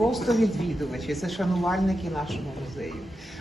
просто відвідувачі, це шанувальники нашого музею.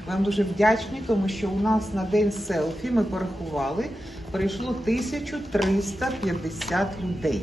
Ми вам дуже вдячні, тому що у нас на день селфі ми порахували, прийшло 1350 людей.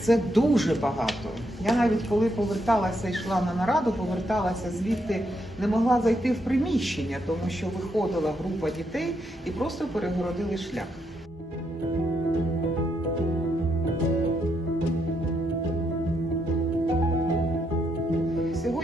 Це дуже багато. Я навіть коли поверталася, йшла на нараду, поверталася звідти, не могла зайти в приміщення, тому що виходила група дітей і просто перегородили шлях.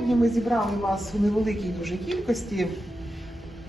Сьогодні ми зібрали вас у невеликій дуже кількості,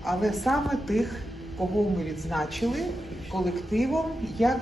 але саме тих, кого ми відзначили колективом як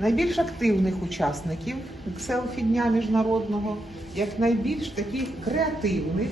найбільш активних учасників селфі дня міжнародного, як найбільш таких креативних,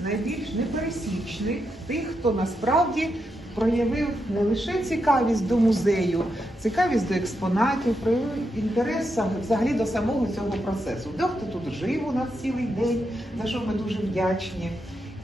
найбільш непересічних, тих, хто насправді проявив не лише цікавість до музею, цікавість до експонатів, проявив інтерес взагалі до самого цього процесу. Дехто тут жив у нас цілий день, за що ми дуже вдячні.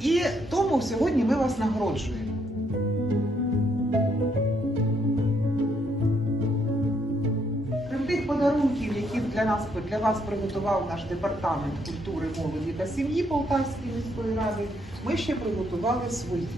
І тому сьогодні ми вас нагороджуємо. Подарунків, які для нас для вас приготував наш департамент культури, молоді та сім'ї Полтавської міської ради, ми ще приготували свої.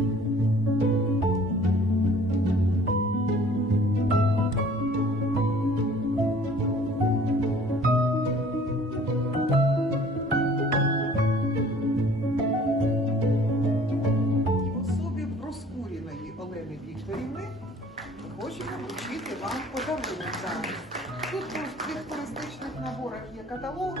Тут в цих туристичних наборах є каталоги.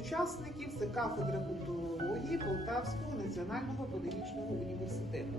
Учасників це кафедра культурології Полтавського національного педагогічного університету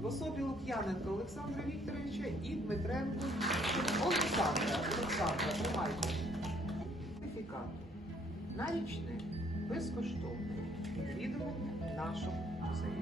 в особі Лук'яненка Олександра Вікторовича і Дмитренко Олександра. Олександра, тримайте. Сертифікат на річне безкоштовне відвідування нашого музею.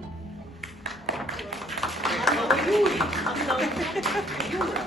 Юра,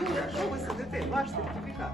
Юра, що ви сидите? Ваш сертифікат.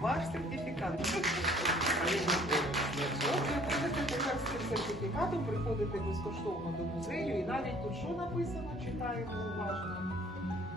Ваш сертифікат. З сертифікатом, приходите безкоштовно до музею, і навіть тут що написано, читаємо уважно.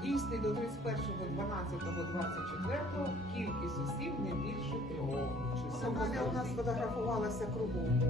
Дійсний до 31.12.24 кількість осіб не більше трьох. Собака у нас фотографувалася кругом.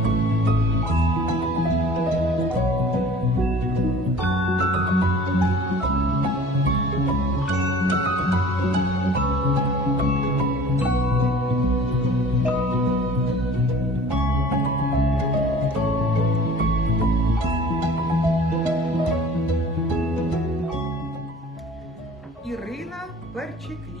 Перчиклій.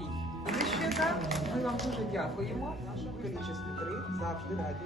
Ще ми вам дуже дякуємо. Нашому кількості три завжди раді.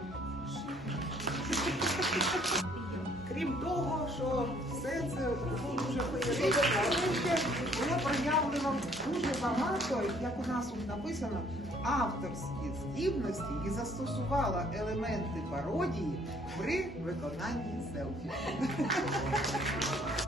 Крім того, що все це дуже феєрично, було проявлено дуже багато, як у нас тут написано, авторські здібності і застосувала елементи пародії при виконанні селфі.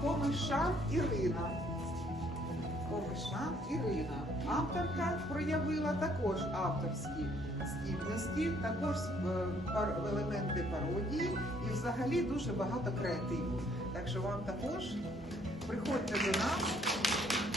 Комиша Ірина. Комиша Ірина. Авторка проявила також авторські здібності, також е, елементи пародії і взагалі дуже багато креативу. Так що вам також приходьте до нас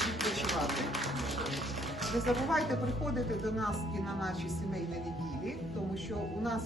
відпочивати. Не забувайте приходити до нас і на наші сімейні неділі, тому що у нас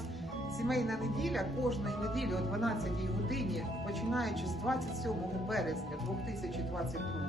сімейна неділя кожної неділі о 12 годині, починаючи з 27 березня 2022 року, і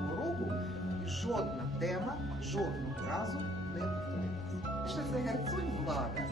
жодна тема жодного разу не повторюється. Ще це герцунь влада.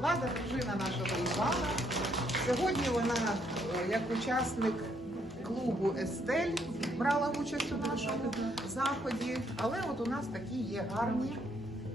Влада дружина нашого Івана. Сьогодні вона, е, як учасник клубу Естель, брала участь у нашому заході. Але от у нас такі є гарні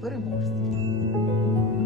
переможці.